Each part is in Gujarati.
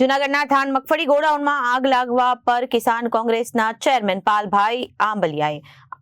જૂનાગઢના થાન મગફળી ગોડાઉનમાં આગ લાગવા પર કિસાન કોંગ્રેસના ચેરમેન પાલભાઈ આંબલિયાએ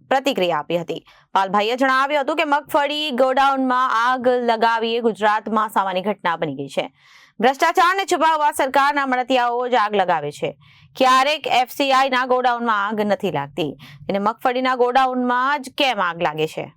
પ્રતિક્રિયા આપી હતી. પાલભાઈએ જણાવ્યું હતું કે મગફળી ગોડાઉનમાં આગ લગાવી ગુજરાતમાં સામાન્ય ઘટના બની ગઈ છે. ભ્રષ્ટાચારને છુપાવવા સરકારના મળતિયાઓ જ આગ લગાવે છે. ક્યારેક એફસીઆઈના ગોડાઉનમાં આગ નથી લાગતી. અને મગફળીના ગોડાઉનમાં જ કેમ આગ લાગે છે?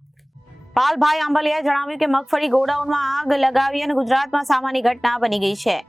પાલભાઈ આંબલિયાએ જણાવ્યું કે મગફળી ગોડાઉનમાં આગ લગાવી અને ગુજરાતમાં સામાન્ય ઘટના બની ગઈ છે.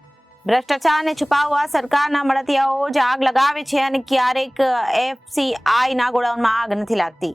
ભ્રષ્ટાચારને છુપાવવા સરકારના મળતિયાઓ જ આગ લગાવે છે અને ક્યારેક એફસીઆઈ ના ગોડાઉનમાં આગ નથી લાગતી.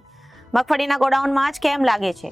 મગફળીના ગોડાઉનમાં જ કેમ લાગે છે?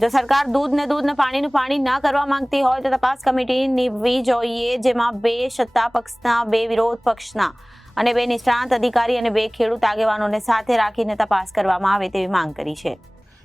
જો સરકાર દૂધ ને દૂધ ને પાણીનું પાણી ન કરવા માંગતી હોય તો તપાસ કમિટી નિમવી જોઈએ, જેમાં બે સત્તા પક્ષના, બે વિરોધ પક્ષના અને બે નિષ્ણાંત અધિકારી અને બે ખેડૂત આગેવાનોને સાથે રાખીને તપાસ કરવામાં આવે તેવી માંગ કરી છે.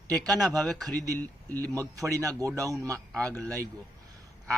ટેકાના ભાવે ખરીદી મગફળીના ગોડાઉનમાં આગ લાગ્યો.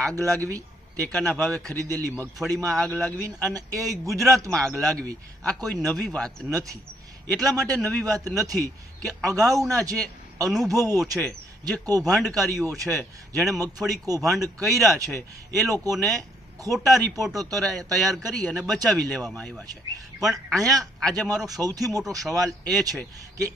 આગ લાગવી ટેકાના ભાવે ખરીદેલી મગફળીમાં આગ લાગવી અને એ ગુજરાતમાં આગ લાગવી, આ કોઈ નવી વાત નથી. એટલા માટે નવી વાત નથી કે અગાઉના જે અનુભવો છે, જે કૌભાંડકારીઓ છે, જેણે મગફળી કૌભાંડ કર્યા છે, એ લોકોને ખોટા રિપોર્ટો તૈયાર કરી અને બચાવી લેવામાં આવ્યા છે. પણ અહીંયા આજે મારો સૌથી મોટો સવાલ એ છે કે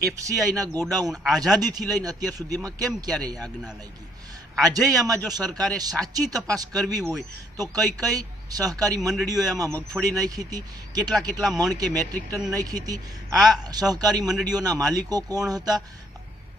એફસીઆઈના ગોડાઉન આઝાદીથી લઈને અત્યાર સુધીમાં કેમ ક્યારેય આગ ના લાગી? આજે આમાં જો સરકારે સાચી તપાસ કરવી હોય, તો કઈ કઈ સહકારી મંડળીઓએ આમાં મગફળી નાખી હતી, કેટલા કેટલા મણ કે મેટ્રિક ટન નાખી હતી, આ સહકારી મંડળીઓના માલિકો કોણ હતા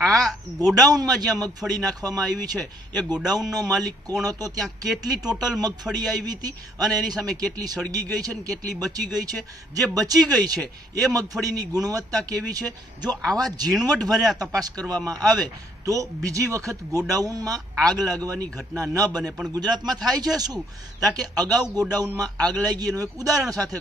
આ ગોડાઉનમાં જ્યાં મગફળી નાખવામાં આવી છે, એ ગોડાઉનનો માલિક કોણ હતો? ત્યાં કેટલી ટોટલ મગફળી આવી હતી અને એની સામે કેટલી સળગી ગઈ છે ને કેટલી બચી ગઈ છે? જે બચી ગઈ છે, એ મગફળીની ગુણવત્તા કેવી છે? જો આવા ઝીણવટ ભર્યા તપાસ કરવામાં આવે, તો બીજી વખત ગોડાઉનમાં આગ લાગવાની ઘટના ન બને. પણ ગુજરાતમાં થાય છે શું? તાકે અગાઉ ગોડાઉનમાં આગ લાગી, એનું એક ઉદાહરણ સાથે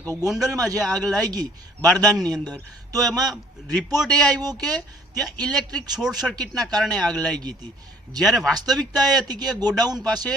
કહું. ગોંડલમાં જે આગ લાગી બારદાનની અંદર, તો એમાં રિપોર્ટ એ આવ્યો કે ત્યાં ઇલેક્ટ્રિક શોર્ટ સર્કિટના કારણે આગ લાગી હતી. જ્યારે વાસ્તવિકતા એ હતી કે ગોડાઉન પાસે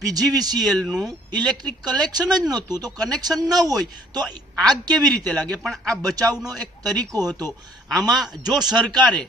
પીજીવીસીએલનું ઇલેક્ટ્રિક કલેક્શન જ નહોતું, તો કનેક્શન ન હોય તો આગ કેવી રીતે લાગે? પણ આ બચાવનો એક તરીકો હતો. આમાં જો સરકારે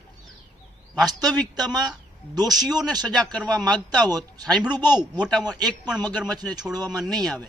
વાસ્તવિકતામાં દોષીઓને સજા કરવા માગતા હોત, સાંભળ્યું બહુ, મોટામાં એક પણ મગરમચ્છને છોડવામાં નહીં આવે.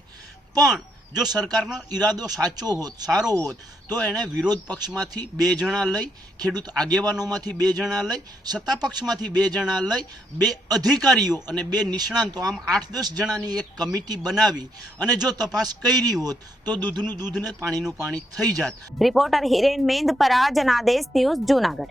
પણ જો સરકારનો ઈરાદો સાચો હોત, સારો હોત, તો એણે વિરોધ પક્ષમાંથી બે જણા લઈ, ખેડૂત આગેવાનોમાંથી બે જણા લઈ, સત્તા પક્ષમાંથી બે જણા લઈ, બે અધિકારીઓ અને બે નિષ્ણાંતો, આમ આઠ દસ જણાની એક કમિટી બનાવી અને જો તપાસ કરી હોત, તો દૂધનું દૂધ ને પાણીનું પાણી થઈ જાત. Reporter Hiren Mendapara Janadesh news Junagadh.